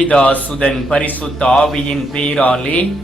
பிதா சுதன் பரிசுத்த ஆவியின் பெயராலே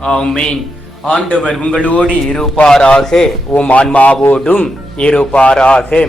ஆமேன். ஆண்டவர் உங்களோடு இருப்பாராக. உம் ஆன்மாவோடும் இருப்பாராக.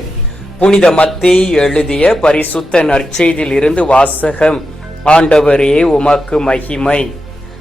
புனித மத்தை எழுதிய பரிசுத்த நற்செய்தியில் இருந்து வாசகம். ஆண்டவரே உமக்கு மகிமை.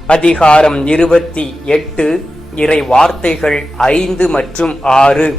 அதிகாரம் இருபத்தி எட்டு இறை வார்த்தைகள் ஐந்து மற்றும் ஆறு.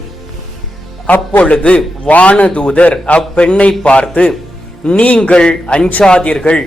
அப்பொழுது வானதூதர் அப்பெண்ணை பார்த்து நீங்கள் அஞ்சாதீர்கள்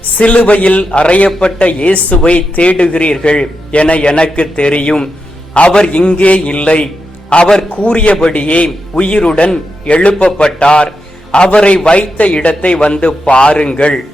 சிலுவையில் அறையப்பட்ட இயேசுவை தேடுகிறீர்கள் என எனக்கு தெரியும். அவர் இங்கே இல்லை. அவர் கூறியபடியே உயிருடன் எழுப்பப்பட்டார். அவரை வைத்த இடத்தை வந்து பாருங்கள்.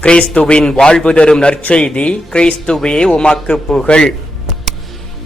கிறிஸ்துவின் வாழ்வு தரும் நற்செய்தி கிறிஸ்துவே உமாக்கு புகழ்.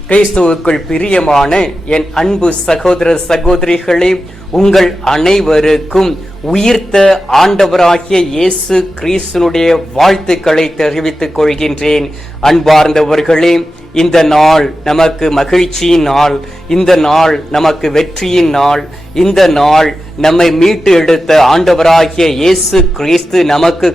கிறிஸ்துவுக்குள் பிரியமான என் அன்பு சகோதர சகோதரிகளே உங்கள் அனைவருக்கும் உயிர்த்த ஆண்டவராகிய இயேசு கிறிஸ்தனுடைய வாழ்த்துக்களை தெரிவித்துக் கொள்கின்றேன். அன்பார்ந்தவர்களே இந்த நாள் நமக்கு மகிழ்ச்சியின் நாள் இந்த நாள் நமக்கு வெற்றியின் நாள் இந்த நாள் நம்மை மீட்டு எடுத்த ஆண்டவராகிய இயேசு கிறிஸ்து நமக்கு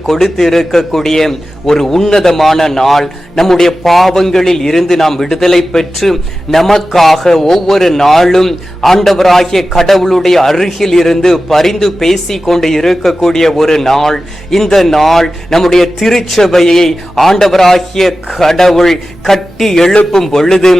கொடுத்து இருக்கக்கூடிய ஒரு உன்னதமான நாள். நம்முடைய பாவங்களில் இருந்து நாம் விடுதலை பெற்று நமக்காக ஒவ்வொரு நாளும் ஆண்டவராகிய கடவுளுடைய அருகில் இருந்து பரிந்து பேசி கொண்டு இருக்கக்கூடிய ஒரு நாள். இந்த நாள் நம்முடைய திருச்சபையை ஆண்டவராகிய கடவுள் கட்டி எழுப்பும் பொழுது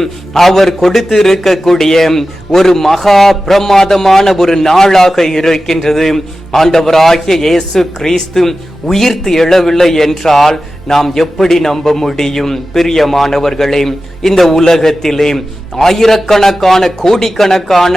அவர் கொடுத்து இருக்கக்கூடிய ஒரு மகா பிரமாதமான ஒரு நாளாக இருக்கின்றது. ஆண்டவராகிய இயேசு கிறிஸ்து உயிர்த்து எழவில்லை என்றால் நாம் எப்படி நம்ப முடியும்? பிரியமானவர்களே இந்த உலகத்திலே ஆயிரக்கணக்கான கோடிக்கணக்கான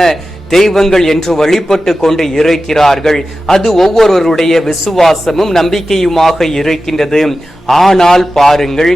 தெய்வங்கள் என்று வழிபட்டு கொண்டு இருக்கிறார்கள். அது ஒவ்வொருவருடைய விசுவாசமும் நம்பிக்கையுமாக இருக்கின்றது. ஆனால் பாருங்கள்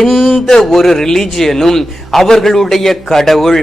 எந்த ஒரு ரிலிஜியனும் அவர்களுடைய கடவுள்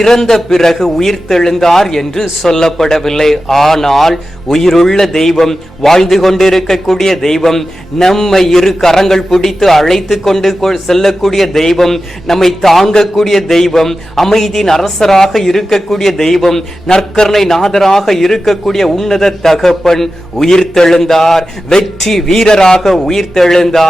இறந்த பிறகு உயிர்த்தெழுந்தார் என்று சொல்லப்படவில்லை. ஆனால் உயிருள்ள தெய்வம் வாழ்ந்து கொண்டிருக்கக்கூடிய தெய்வம் நம்மை இரு கரங்கள் பிடித்து அழைத்து கொண்டு செல்லக்கூடிய தெய்வம் நம்மை தாங்கக்கூடிய தெய்வம் அமைதியின் அரசராக இருக்கக்கூடிய தெய்வம் நற்கருணை நாதராக இருக்கக்கூடிய உன்னத தகப்பன் உயிர்த்தெழுந்தார். வெற்றி வீரராக உயிர்த்தெழுந்தார்.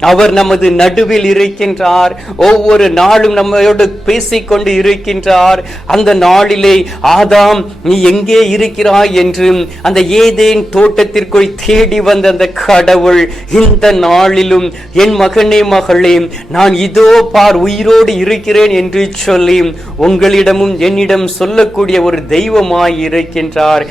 அவர் நமது நடுவில் இருக்கின்றார். ஒவ்வொரு நாளும் நம்மோடு பேசிக்கொண்டு இருக்கின்றார். அந்த நாளிலே ஆதாம் நீ எங்கே இருக்கிறாய்? என்று அந்த ஏதேன் தோட்டத்திற்குள் தேடி வந்த அந்த கடவுள் இந்த நாளிலும் என் மகனே மகளே நான் இதோ பார் உயிரோடு இருக்கிறேன் என்று சொல்லி உங்களிடமும் என்னிடம் சொல்லக்கூடிய ஒரு தெய்வமாய் இருக்கின்றார்.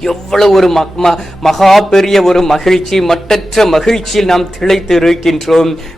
எவ்வளவு ஒரு ம- மகா பெரிய ஒரு மகிழ்ச்சி மட்டற்ற மகிழ்ச்சியில் நாம் திளைத்து இருக்கின்றோம்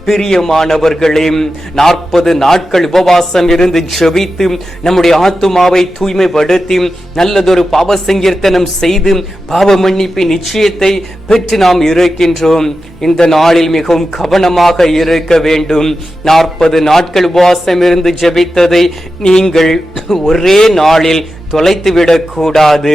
பிரியமானவர்களே நாற்பது நாட்கள் உபவாசம் இருந்து ஜெபித்து நம்முடைய ஆத்துமாவை தூய்மைப்படுத்தி நல்லதொரு பாவ சங்கீர்த்தனம் செய்து பாவ மன்னிப்பின் நிச்சயத்தை பெற்று நாம் இருக்கின்றோம். இந்த நாளில் மிகவும் கவனமாக இருக்க வேண்டும். நாற்பது நாட்கள் உபவாசம் இருந்து ஜெபித்ததை நீங்கள் ஒரே நாளில் தொலைத்து விடக்கூடாது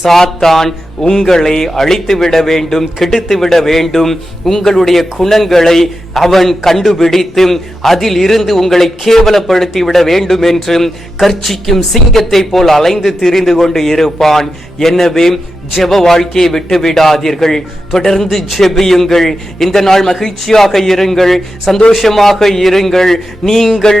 சாத்தான் உங்களை அழித்துவிட வேண்டும் கெடுத்து விட வேண்டும். உங்களுடைய குணங்களை அவன் கண்டுபிடித்து அதில் இருந்து உங்களை கேவலப்படுத்தி விட வேண்டும் என்று கர்ச்சிக்கும் சிங்கத்தை போல் அலைந்து திரிந்து கொண்டு இருப்பான். எனவே ஜெப வாழ்க்கையை விட்டு விடாதீர்கள். தொடர்ந்து ஜெபியுங்கள். இந்த நாள் மகிழ்ச்சியாக இருங்கள். சந்தோஷமாக இருங்கள். நீங்கள்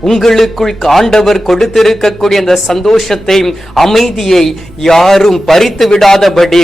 உங்களுக்குள் ஆண்டவர் கொடுத்திருக்கக்கூடிய அந்த சந்தோஷத்தை அமைதியை யாரும் பறித்து விடாதபடி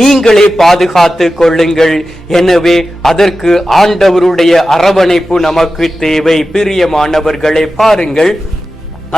நீங்களே பாதுகாத்து கொள்ளுங்கள். எனவே அதற்கு ஆண்டவருடைய அரவணைப்பு நமக்கு தேவை. பிரியமானவர்களை பாருங்கள்.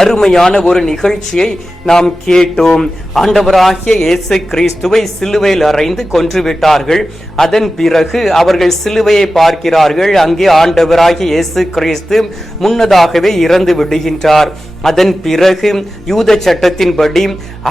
அருமையான ஒரு நிகழ்ச்சியை நாம் கேட்டோம். ஆண்டவராகிய இயேசு கிறிஸ்துவை சிலுவையில் அறைந்து கொன்றுவிட்டார்கள். அதன் பிறகு அவர்கள் சிலுவையை பார்க்கிறார்கள். அங்கே ஆண்டவராகிய இயேசு கிறிஸ்து முன்னதாகவே இறந்து விடுகின்றார். அதன் பிறகு யூத சட்டத்தின்படி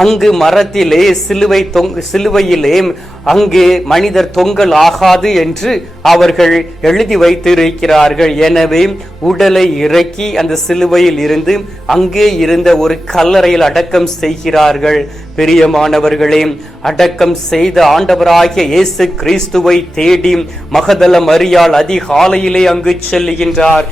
அங்கு மரத்திலே சிலுவை தொங் சிலுவையிலே அங்கே மனிதர் தொங்கல் ஆகாது என்று அவர்கள் எழுதி வைத்திருக்கிறார்கள். எனவே உடலை இறக்கி அந்த சிலுவையில் இருந்து அங்கே இருந்த ஒரு கல்லறையில் அடக்கம் செய்கிறார்கள். பிரியமானவர்களே அடக்கம் செய்த ஆண்டவராகிய இயேசு கிறிஸ்துவை தேடி மகதல மரியாள் அதிகாலையிலே அங்கு செல்லுகின்றார்.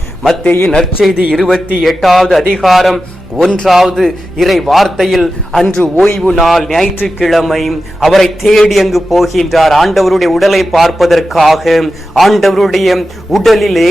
மத்தியின் நற்செய்தி இருபத்தி எட்டாவது அதிகாரம் ஒன்றாவது இறை வார்த்தையில் அன்று ஓய்வு நாள் ஞாயிற்றுக்கிழமை அவரை தேடி அங்கு போகின்றார். ஆண்டவருடைய உடலை பார்ப்பதற்காக ஆண்டவருடைய உடலிலே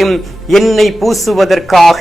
எண்ணெய் பூசுவதற்காக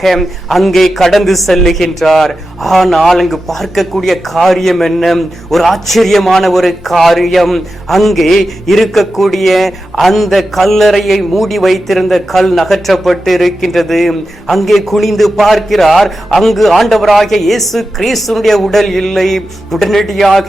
அங்கே கடந்து செல்லுகின்றார். ஆனால் அங்கு பார்க்கக்கூடிய காரியம் என்ன? ஒரு ஆச்சரியமான ஒரு காரியம். அங்கே இருக்கக்கூடிய அந்த கல்லறையை மூடி வைத்திருந்த கல் நகற்றப்பட்டு இருக்கின்றது. அங்கே குனிந்து பார்க்கிறார். அங்கு ஆண்டவராக ஆண்டவராகிய இயேசு கிறிஸ்துனுடைய உடல் இல்லை. உடனடியாக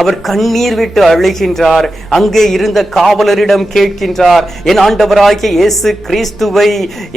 அவர் கண்ணீர் விட்டு அழுகின்றார். அங்கே இருந்த காவலரிடம் கேட்கின்றார் என் ஆண்டவராகிய இயேசு கிறிஸ்துவை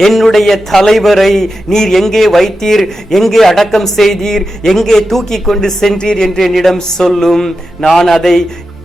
என்னுடைய தலைவரை நீர் எங்கே வைத்தீர்? எங்கே அடக்கம் செய்தீர்? எங்கே தூக்கி கொண்டு சென்றீர்? என்று என்னிடம் சொல்லும். நான் அதை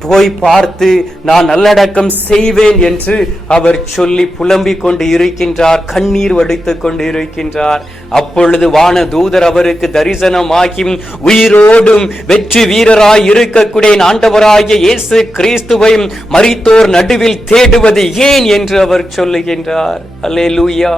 போய் பார்த்து நான் நல்லடக்கம் செய்வேன் என்று அவர் சொல்லி புலம்பிக் கொண்டு இருக்கின்றார் கண்ணீர் வடித்து கொண்டு இருக்கின்றார். அப்பொழுது வான தூதர் அவருக்கு தரிசனமாகி உயிரோடும் வெற்றி வீரராய் இருக்கக்கூடிய ஆண்டவராகிய இயேசு கிறிஸ்துவை மறித்தோர் நடுவில் தேடுவது ஏன் என்று அவர் சொல்லுகின்றார். அல்லேலூயா.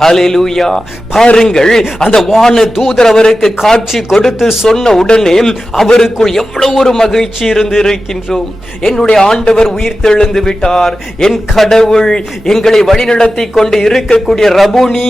ஹalleluya. பாருங்கள் அந்த வான தூதர் அவருக்கு காட்சி கொடுத்து சொன்ன உடனே அவருக்குள் எவ்வளவு ஒரு மகிழ்ச்சி இருந்து இருக்கின்றோம் என்னுடைய ஆண்டவர் உயிர் தெழுந்து விட்டார். என் கடவுள் எங்களை வழிநடத்தி கொண்டு இருக்கக்கூடிய ரபுனி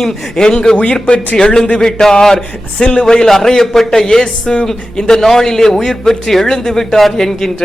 எங்க உயிர் பெற்று எழுந்து விட்டார். சிலுவையில் அறையப்பட்ட இயேசு இந்த நாளிலே உயிர் பெற்று எழுந்து விட்டார் என்கின்ற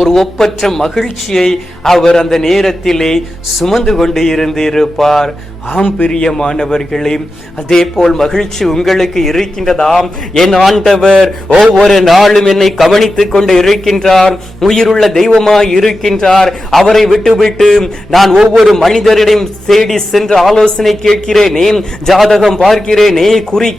ஒரு ஒப்பற்ற மகிழ்ச்சியை அவர் அந்த நேரத்திலே சுமந்து கொண்டு இருந்து இருப்பார் ஆம் பிரியமானவர்களே அதே போல் மகிழ்ச்சி உங்களுக்கு இருக்கின்றதாம். என் ஆண்டவர் ஒவ்வொரு நாளும் என்னை கவனித்துக் கொண்டு இருக்கின்றார் உயிருள்ள தெய்வமாய் இருக்கின்றார். அவரை விட்டுவிட்டு நான் ஒவ்வொரு மனிதரிடம் தேடி சென்று ஆலோசனை கேட்கிறேனே ஜாதகம் பார்க்கிறேனே குறி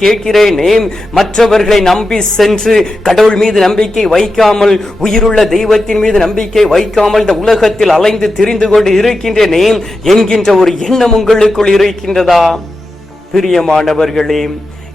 கேட்கிறேனே மற்றவர்களை நம்பி சென்று கடவுள் மீது நம்பிக்கை வைக்காமல் உயிருள்ள தெய்வத்தின் மீது நம்பிக்கை வைக்காமல் இந்த உலகத்தில் அலைந்து திரிந்து கொண்டு இருக்கின்றேனே என்கின்ற ஒரு எண்ணம் உங்களுக்குள் இருக்கின்றதா? பிரியமானவர்களே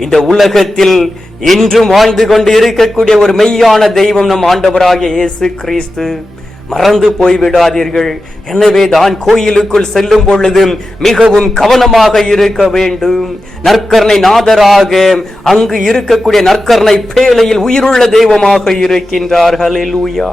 இந்த உலகத்தில் இன்றும் வாழ்ந்து கொண்டு இருக்கக்கூடிய ஒரு மெய்யான தெய்வம் நம் ஆண்டவராகிய இயேசு கிறிஸ்து. மறந்து போய்விடாதீர்கள். எனவே தான் கோயிலுக்குள் செல்லும் பொழுது மிகவும் கவனமாக இருக்க வேண்டும். நற்கரணை நாதராக அங்கு இருக்கக்கூடிய நற்கரணை பேழையில் உயிருள்ள தெய்வமாக இருக்கின்றார்கள் ஹalleluya.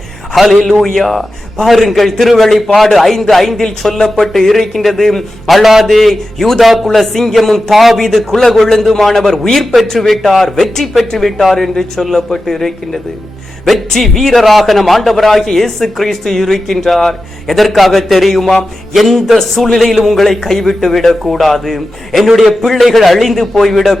ஹலிலூயா பாருங்கள் திருவெளிப்பாடு ஐந்து ஐந்தில் சொல்லப்பட்டு இருக்கின்றது. அழாதே யூதா குல சிங்கமும் தாவிது குல கொழுந்துமானவர் உயிர் பெற்று விட்டார் வெற்றி பெற்று விட்டார் என்று சொல்லப்பட்டு இருக்கின்றது. வெற்றி வீரராக நம் ஆண்டவராகி இயேசு கிறிஸ்து இருக்கின்றார். எதற்காக தெரியுமா? எந்த சூழ்நிலையிலும் உங்களை கைவிட்டு விடக்கூடாது. என்னுடைய பிள்ளைகள் அழிந்து போய்விடக்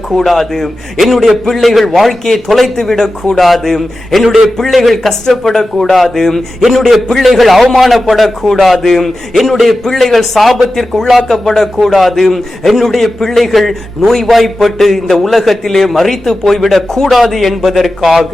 கூடாது என்னுடைய பிள்ளைகள் வாழ்க்கையை தொலைத்து விடக்கூடாது. என்னுடைய பிள்ளைகள் கஷ்டப்படக்கூடாது. என்னுடைய பிள்ளைகள் அவமானப்படக்கூடாது என்னுடைய பிள்ளைகள் சாபத்திற்கு உள்ளாக்கப்படக்கூடாது என்னுடைய பிள்ளைகள் நோய்வாய்ப்பட்டு இந்த உலகத்திலே மறித்து போய்விடக் கூடாது என்பதற்காக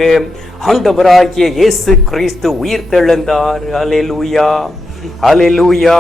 ஆண்டவராகிய இயேசு கிறிஸ்து உயிர் தெழுந்தார் அலெலூயா அலெலூயா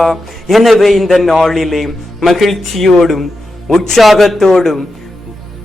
எனவே இந்த நாளிலே மகிழ்ச்சியோடும் உற்சாகத்தோடும்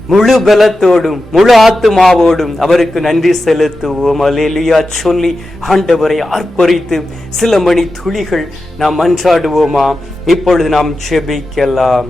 முழு பலத்தோடும் முழு ஆத்துமாவோடும் அவருக்கு நன்றி செலுத்துவோம். அலேலியா சொல்லி ஆண்டவரை ஆர்ப்பரித்து சில மணி துளிகள் நாம் மன்றாடுவோமா இப்பொழுது நாம் செபிக்கலாம்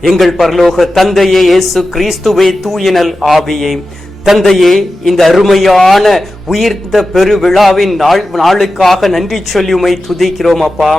எங்கள் பரலோக தந்தையே இயேசு கிறிஸ்துவே தூயினல் ஆவியை. தந்தையே இந்த அருமையான உயிர்ந்த பெருவிழாவின் நாள் நாளுக்காக நன்றி சொல்லி உமை துதிக்கிறோம் அப்பா.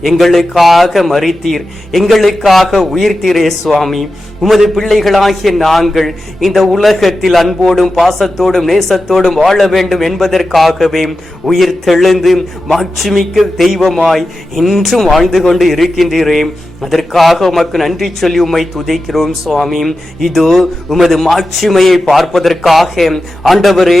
எங்களுக்காக மறித்தீர் எங்களுக்காக உயிர்த்தீரே சுவாமி உமது பிள்ளைகளாகிய நாங்கள் இந்த உலகத்தில் அன்போடும் பாசத்தோடும் நேசத்தோடும் வாழ வேண்டும் என்பதற்காகவே உயிர் தெளிந்து மாட்சிமிக்க தெய்வமாய் இன்றும் வாழ்ந்து கொண்டு இருக்கின்றேன். அதற்காக உமக்கு நன்றி சொல்லி உம்மை துதிக்கிறோம் சுவாமி. இது உமது மாட்சிமையை பார்ப்பதற்காக ஆண்டவரே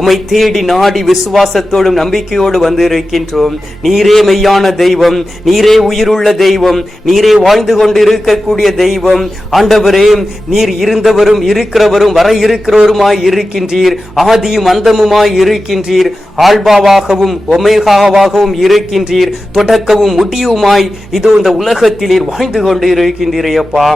உம்மை தேடி நாடி விசுவாசத்தோடும் நம்பிக்கையோடு வந்து இருக்கின்றோம் நீரே மெய்யான தெய்வம் நீரே உயிருள்ள தெய்வம் நீரே வாழ்ந்து கொண்டு இருக்கக்கூடிய தெய்வம். ஆண்டவரே நீர் இருந்தவரும் இருக்கிறவரும் வர இருக்கிறவருமாய் இருக்கின்றீர். ஆதியும் அந்தமுமாய் இருக்கின்றீர். ஆல்பாவாகவும் ஒமேகாவாகவும் இருக்கின்றீர். தொடக்கவும் முடியுமாய் இதோ இந்த உலகத்தில் வாழ்ந்து கொண்டு இருக்கின்றீரையப்பா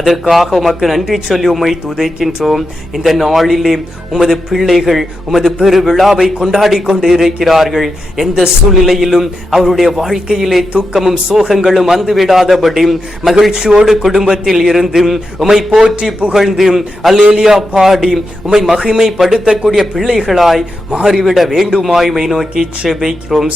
அதற்காக உமக்கு நன்றி சொல்லி உம்மை துதைக்கின்றோம். இந்த நாளிலே உமது பிள்ளைகள் உமது பெருவிழாவை கொண்டாடி கொண்டு இருக்கிறார்கள் எந்த சூழ்நிலையிலும் அவருடைய வாழ்க்கையிலே தூக்கமும் சோகங்களும் வந்துவிடாதபடி மகிழ்ச்சியோடு குடும்பத்தில் இருந்து உமை போற்றி புகழ்ந்து அல்லேலியா பாடி உமை மகிமைப்படுத்தக்கூடிய பிள்ளைகளாய் மாறிவிட வேண்டுமாய்மை நோக்கி செபிக்கிறோம்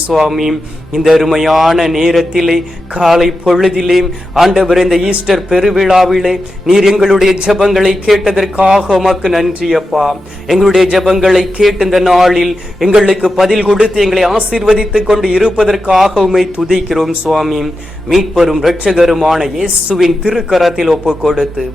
சுவாமி. இந்த அருமையான நேரத்திலே காலை பொழுதிலே ஆண்டவர் இந்த ஈஸ்டர் பெருவிழாவிலே நீர் எங்களுடைய ஜபங்களை கேட்டதற்காக உமக்கு நன்றி அப்பா. எங்களுடைய ஜபங்களை கேட்டு இந்த நாளில் எங்களுக்கு பதில் கொடுத்து எங்களை ஆசீர்வதித்துக் கொண்டு இருப்பதற்காக உமை துதிக்கிறோம் சுவாமி. மீட்பரும் இரட்சகருமான இயேசுவின் திருக்கரத்தில் ஒப்பு கொடுத்து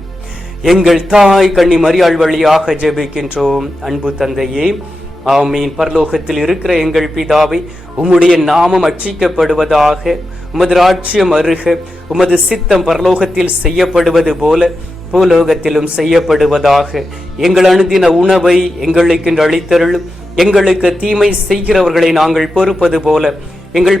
எங்கள் தாய் கண்ணி மரியாள் வழியாக ஜெபிக்கின்றோம். அன்பு தந்தையே ஆமீன். பரலோகத்தில் இருக்கிற எங்கள் பிதாவை உம்முடைய நாமம் அச்சிக்கப்படுவதாக உமது ராட்சியம் அருக உமது சித்தம் பரலோகத்தில் செய்யப்படுவது போல பூலோகத்திலும் செய்யப்படுவதாக. எங்கள் அணுதின உணவை எங்களுக்கு அளித்தருளும். எங்களுக்கு தீமை செய்கிறவர்களை நாங்கள் பொறுப்பது போல எங்கள்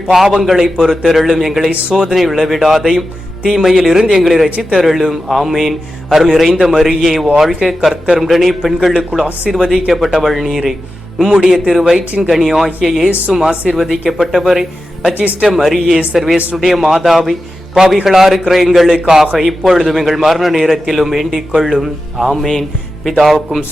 பாவங்களை பொறுத்தருளும். எங்களை சோதனை விழவிடாதையும் தீமையில் இருந்து எங்களை ரசித்தருளும் ஆமேன். அருள் நிறைந்த மரியே வாழ்க கர்த்தருடனே பெண்களுக்குள் ஆசீர்வதிக்கப்பட்டவள் நீரே. உம்முடைய திரு வயிற்றின் கனி ஆகிய இயேசும் ஆசீர்வதிக்கப்பட்டவரை. அச்சிஷ்ட மரியே சர்வேசுடைய மாதாவை பாவிகளா இருக்கிற எங்களுக்காக இப்பொழுதும் எங்கள் மரண நேரத்திலும் வேண்டிக் கொள்ளும் ஆமேன். பிதாவுக்கும்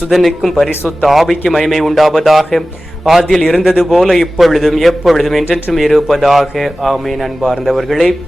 சுதனுக்கும் பரிசுத்த ஆவிக்கு மகிமை உண்டாவதாக. ஆதில் இருந்தது போல இப்பொழுதும் எப்பொழுதும் என்றென்றும் இருப்பதாக. ஆமேன். அன்பார்ந்தவர்களே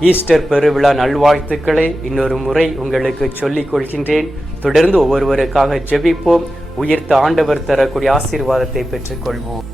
ஈஸ்டர் பெருவிழா நல்வாழ்த்துக்களை இன்னொரு முறை உங்களுக்கு சொல்லிக் கொள்கின்றேன். தொடர்ந்து ஒவ்வொருவருக்காக ஜெபிப்போம். உயிர்த்த ஆண்டவர் தரக்கூடிய ஆசீர்வாதத்தை பெற்றுக்கொள்வோம்.